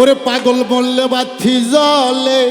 ওরে পাগল বললে বাথি জলে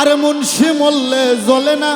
আরে মুন্সি মরলে জ্বলে না।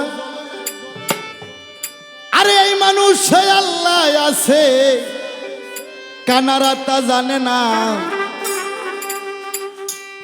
আরে এই মানুষ আল্লাহ আছে, কানারা তা জানে না।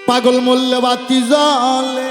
পাগল মরলে বাতি জলে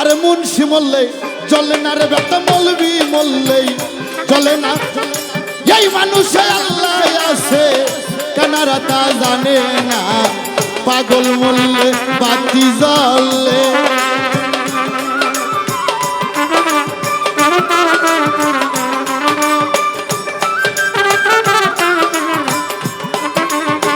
আরে মুন্সি মরলে জ্বলে না রে বেটা মলবি মরলেই জ্বলে না। এই মানুষে আল্লাহ আছে। কানারা তা জানে না। পাগল মরলে বাতি জ্বলে।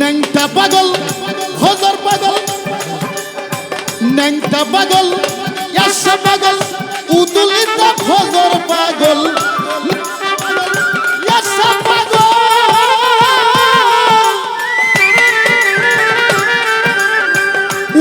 ন্যাংটা পাগল ন্যাংটা পাগল ইয়াসা পাগল, উদুলিত হজর পাগল। ইয়াসা পাগল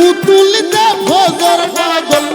উতুলিত হজর পাগল,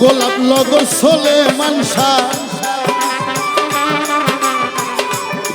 গোলাপ লগর সোলে মানসা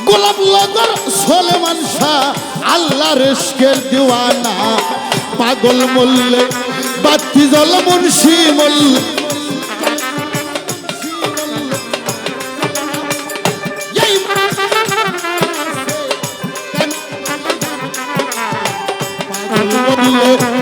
গোলাপ লগর সোলেমান শাহ আল্লাহ রেস্কের দিওয়ানা, পাগল মল্লে বাতি জল মুন্সি মল্ল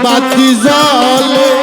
বাতি জলে।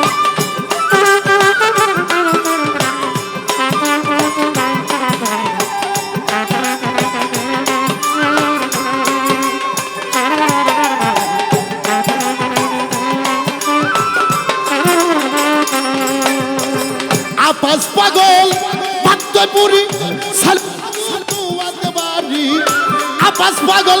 আপাস পাগল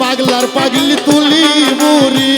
পাগলার পাগলি তুলি মুড়ি।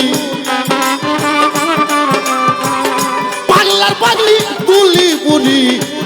পাগলার পাগলি তুলি বুড়ি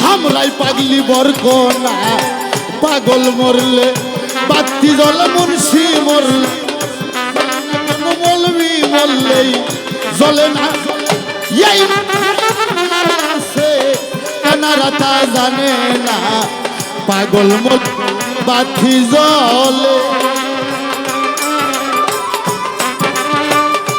ধামরাই পাগলি বরকনা। পাগল মরলে বাতি জল, মুন্সি মরলে মরলেই জ্বলে না। এই তা জানে না। পাগল মুখ বাতি জলে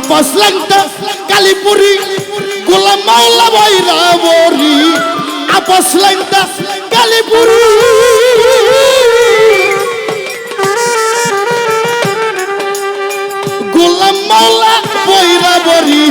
আবাস লাগতা কালীপুরি, গোলাম মাওলা বৈরা বরি আবাস লাগতা কালীপুরি। গোলাম মাওলা বৈরা বরি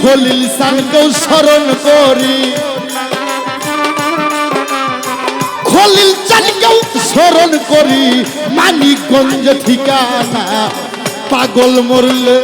খলিল সানকেও স্মরণ করি। খলিল চানকেও স্মরণ করি, মানিকগঞ্জ ঠিকানা, পাগল মরলে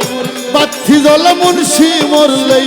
পাথি জলে মুন্সি মরলেই,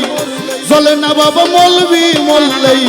জলে না বাবা মলবি মরলেই,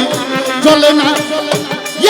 জলে না।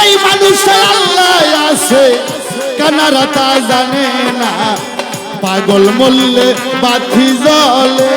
এই মানুষের আল্লাহ আছে, কানারা তা জানে না। পাগল মরলে পাথি জলে।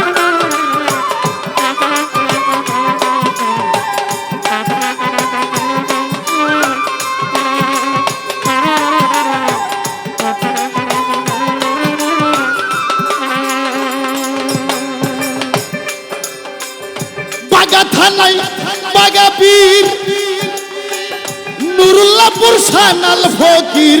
নুরুল্লাপুর সানাল ফকির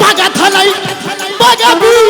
বাগা থানায় বাগা পীর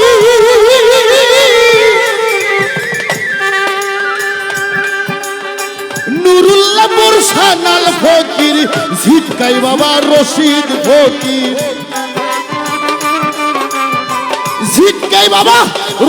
নুরুল্লাপুর সানাল ফকির, ঝিটকাই বাবা রশিদ ফকির। ঝিটকাই বাবা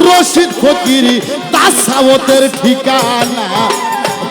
রশিদ ফকির তাসাবতের ঠিকানা,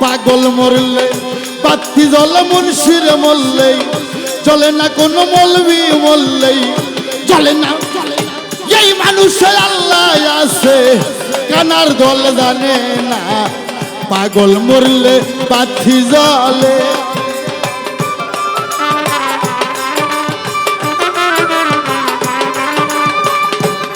পাগল মরলে পাত্তি জল মুন্সির মল্লেই, চলে না কোন মলবি মল্লেই। চলে না এই মানুষের আল্লাহ আছে, কানার দল জানে না। পাগল মরলে পাথি জলে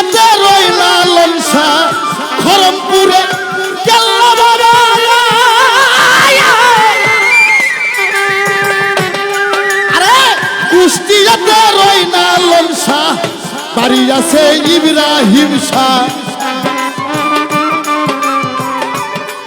কুষ্টিয়াতে রইলা লনসা খরমপুরে কেল্লা বাবা আরে, কুষ্টিয়াতে রইনা লনসা, বাড়ি আছে ইব্রাহিম শাহ।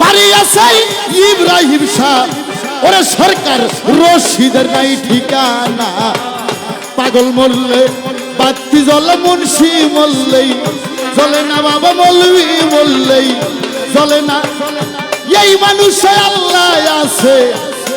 বাড়ি আছে ইব্রাহিম শাহ। ওরে সরকার রশিদের নাই ঠিকানা। পাগল মরলে বাতি জল মুন্সি মল্লেই চলে না বাবা মলবি মরলেই চলে না। এই মানুষে আল্লাহ আছে,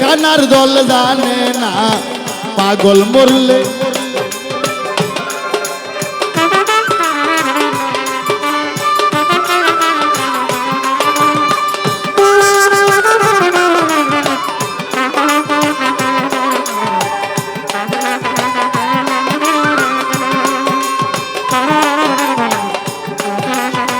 কানার দল জানে না, পাগল মরলে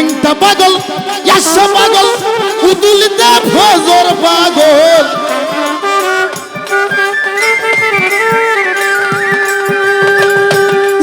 ন্যাংটা পাগল, ইয়াসা পাগল উদুলিতে ফজর পাগল।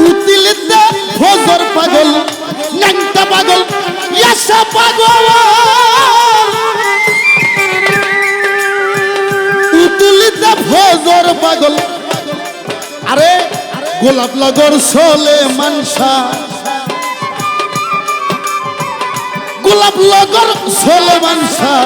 উদুলিতে ফজর পাগল ন্যাংটা পাগল, ইয়াসা পাগল। উদুলিতে ফজর পাগল। আরে গোলাপ লগর সোলে মানসা। গোলাপ লগর সোলেমান শাহ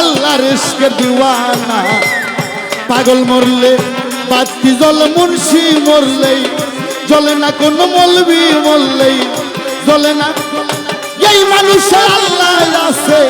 আল্লাহ রেশকে দিওয়ানা। পাগল মরলে, বাতি জল মুন্সি মরলেই জলে না কোন মলবি মরলেই জলে না এই মানুষ আল্লাহ আছে,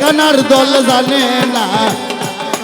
কানার দল জানে না।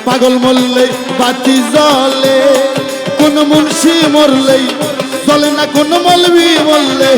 পাগল মরলে, বাতি জলে কোন মুন্সি মরলেই জলে না কোন মলবি মরলে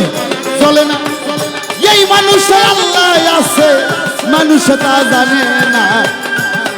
জলে না এই মানুষ আল্লাহ আছে মানুষ জানে না।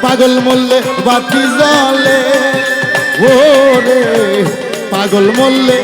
পাগল মল্লে বাতি জলে ও রে পাগল মল্লে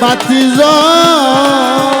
বাতি জলে